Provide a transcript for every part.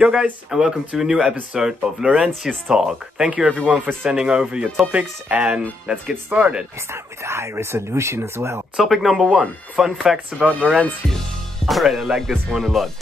Yo guys, and welcome to a new episode of Laurentius Talk. Thank you everyone for sending over your topics and let's get started. This time with a high resolution as well. Topic number one, fun facts about Laurentius. Alright, I like this one a lot.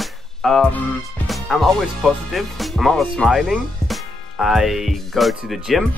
Um, I'm always positive, I'm always smiling, I go to the gym.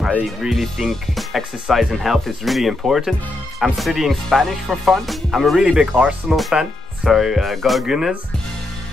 I really think exercise and health is really important. I'm studying Spanish for fun. I'm a really big Arsenal fan, so uh, go Gunners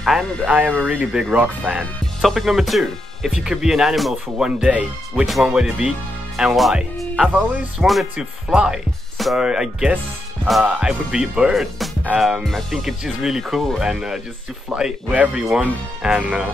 and I am a really big rock fan. Topic number two. If you could be an animal for one day, which one would it be and why? I've always wanted to fly, so I guess uh, I would be a bird. Um, I think it's just really cool and uh, just to fly wherever you want and uh,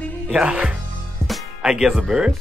yeah, I guess a bird.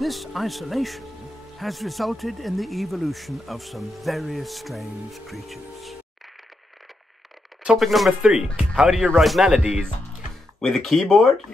This isolation has resulted in the evolution of some very strange creatures. Topic number three. How do you write melodies? With a keyboard?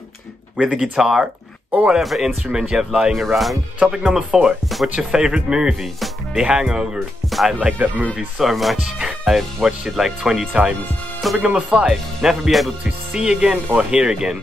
With a guitar? Or whatever instrument you have lying around. Topic number four. What's your favorite movie? The Hangover. I like that movie so much. I've watched it like 20 times. Topic number five. Never be able to see again or hear again.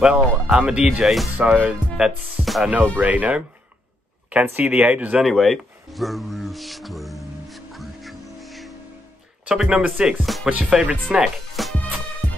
Well, I'm a DJ, so that's a no-brainer. Can't see the haters anyway. Very strange. Topic number six. What's your favorite snack?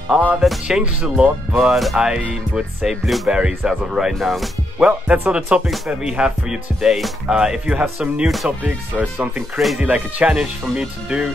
Ah, uh, that changes a lot, but I would say blueberries as of right now. Well, that's all the topics that we have for you today. Uh, if you have some new topics or something crazy like a challenge for me to do,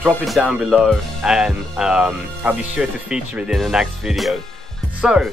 drop it down below and um, I'll be sure to feature it in the next video. So,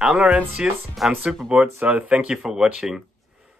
I'm Laurentius, I'm super bored, so thank you for watching.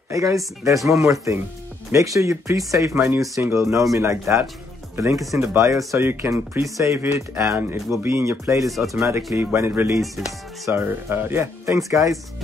Hey guys, there's one more thing. Make sure you pre-save my new single Know Me Like That the link is in the bio so you can pre-save it and it will be in your playlist automatically when it releases. So uh, yeah, thanks guys.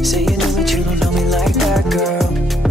You know